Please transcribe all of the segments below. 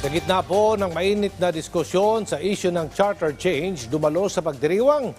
Sa gitna po ng mainit na diskusyon sa issue ng charter change, dumalo sa pagdiriwang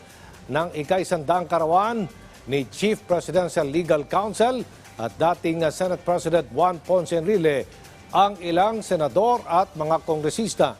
ng ikaisandang karawan ni Chief Presidential Legal Counsel at dating Senate President Juan Ponce Enrile ang ilang senador at mga kongresista.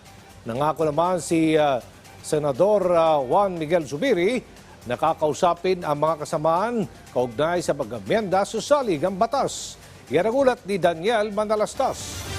Nangako naman si uh, Senador uh, Juan Miguel Zubiri na kakausapin ang mga kasamaan kaugnay sa pag-amenda sa saligang batas. Yan ang ulat ni Daniel Manalastas.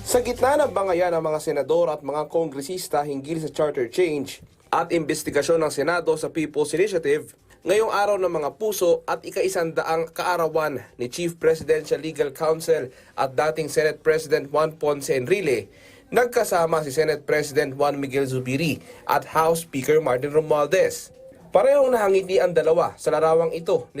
Sa gitna ng bangayan ng mga senador at mga kongresista hinggil sa charter change at investigasyon ng Senado sa People's Initiative, ngayong araw ng mga puso at ikaisandaang kaarawan ni Chief Presidential Legal Counsel at dating Senate President Juan Ponce Enrile, nagkasama si Senate President Juan Miguel Zubiri at House Speaker Martin Romualdez. Parehong nahangiti ang dalawa sa larawang ito ni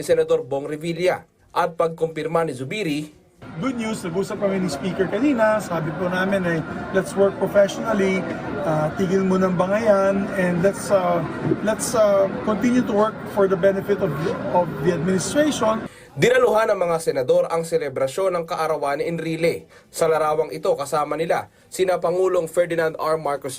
Senador Bong Revilla at pagkumpirma ni Zubiri good news, nag-usap kami ni Speaker kanina, sabi po namin ay let's work professionally, uh, tigil mo ng bangayan, and let's uh, let's uh, continue to work for the benefit of, of the administration. Dinaluhan ng mga senador ang selebrasyon ng kaarawan ni Enrile. Sa larawang ito kasama nila sina Pangulong Ferdinand R. Marcos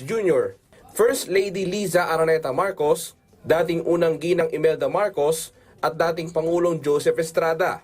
Jr., First Lady Liza Araneta Marcos, dating unang ginang Imelda Marcos, at dating Pangulong Joseph Estrada.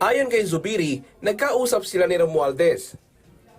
Ayon kay Zubiri, nagkausap sila ni Romualdez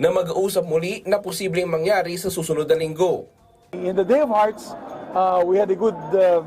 na mag-uusap muli na posibleng mangyari sa susunod na linggo. In the Day of Hearts, uh, we had a good uh,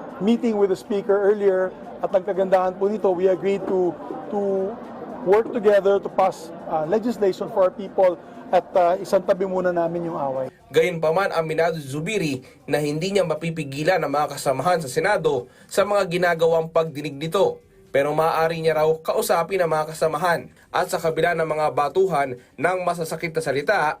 meeting with the Speaker earlier at ang kagandahan po nito, we agreed to to work together to pass uh, legislation for our people at uh, isang tabi muna namin yung away. Gayunpaman aminado Zubiri na hindi niya mapipigilan ang mga kasamahan sa Senado sa mga ginagawang pagdinig nito. Pero maaari niya raw kausapin ang mga kasamahan at sa kabila ng mga batuhan ng masasakit na salita,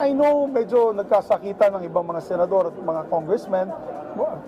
I know medyo nagkasakitan ng ibang mga senador at mga congressmen,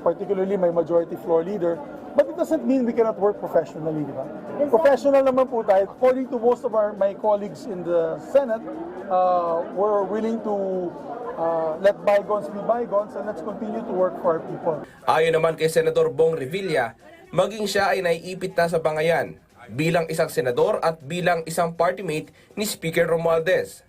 particularly my majority floor leader, but it doesn't mean we cannot work professionally, di ba? Professional naman po tayo. According to most of our my colleagues in the Senate, uh, we're willing to uh, let bygones be bygones and let's continue to work for our people. ayon naman kay Senador Bong Revilla, maging siya ay naiipit na sa bangayan bilang isang senador at bilang isang party mate ni Speaker Romualdez.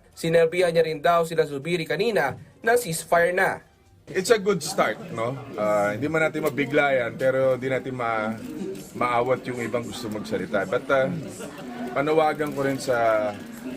Sinerbihan niya rin daw sila Zubiri kanina na ceasefire na. It's a good start, no? Ah, hindi man natin mabigla yan, pero hindi natin ma maawat yung ibang gusto magsalita. But uh, panawagan ko rin sa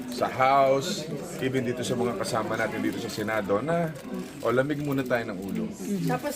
sa House, even dito sa mga kasama natin dito sa Senado na o lamig muna tayo ng ulo.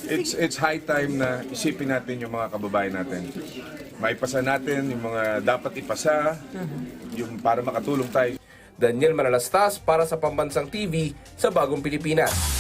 It's it's high time na isipin natin yung mga kababayan natin. Maipasa natin yung mga dapat ipasa, yung para makatulong tayo Daniel Manalastas para sa Pambansang TV sa Bagong Pilipinas.